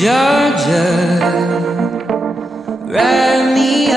Georgia, write me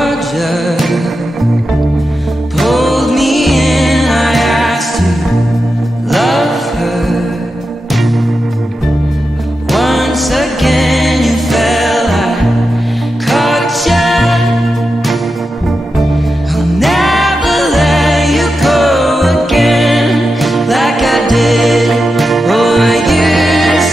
I just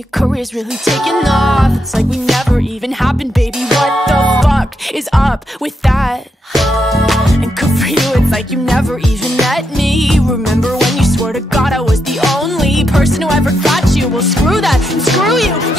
Your career's really taking off. It's like we never even happened, baby. What the fuck is up with that? And good for you, it's like you never even met me. Remember when you swore to God I was the only person who ever got you? Well, screw that. Screw you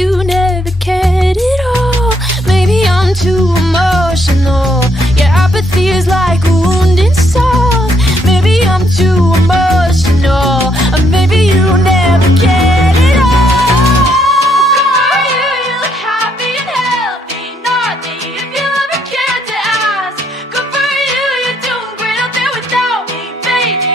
you never cared at all. Maybe I'm too emotional. Yeah, apathy is like a wound inside. Maybe I'm too emotional, or maybe you never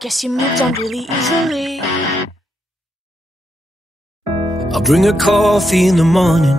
guess you moved on really easily. I bring her coffee in the morning.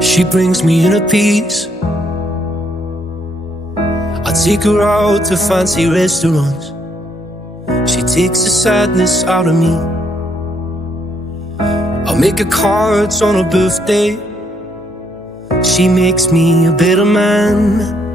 She brings me inner peace. I take her out to fancy restaurants. She takes the sadness out of me. I make her cards on her birthday. She makes me a better man.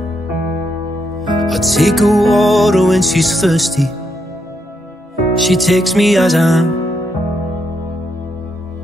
I take her water when she's thirsty. She takes me as I am.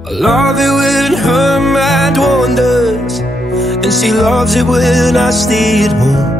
I love it when her mind wanders, and she loves it when I stay at home.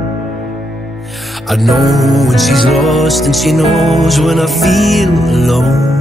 I know when she's lost, and she knows when I feel alone.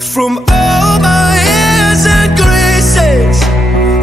From all my airs and graces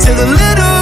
to the little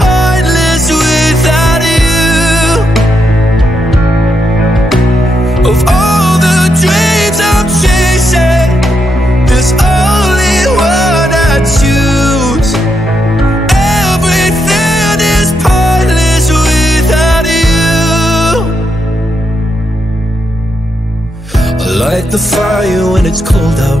the fire when it's cold out,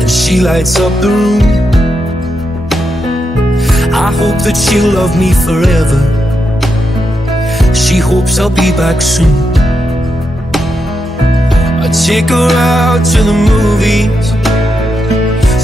and she lights up the room. I hope that she'll love me forever. She hopes I'll be back soon. I take her out to the movies.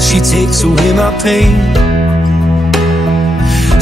She takes away my pain.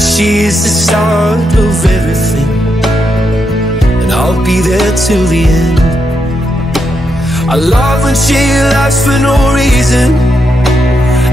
She is the start of everything, and I'll be there till the end. I love when she laughs for no reason,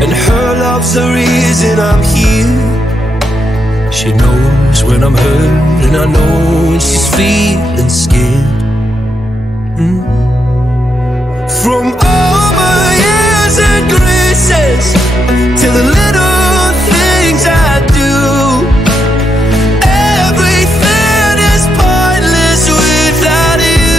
and her love's the reason I'm here. She knows when I'm hurt, and I know when she's feeling scared. Mm.